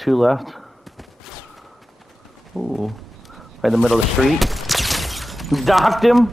two left. Ooh. Right in the middle of the street. Docked him.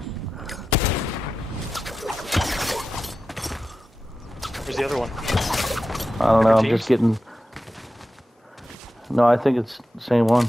Where's the other one? I don't know. I'm Teams? just getting. No, I think it's the same one.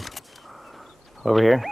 Over here.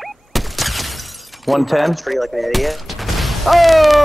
110. Tree like an idiot. Oh!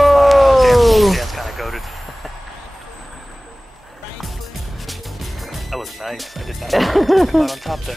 That was nice. I did not know on top there.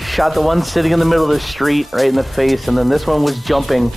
Shot the one sitting in the middle of the street right in the face, and then this one was jumping.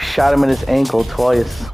Shot him in his ankle twice.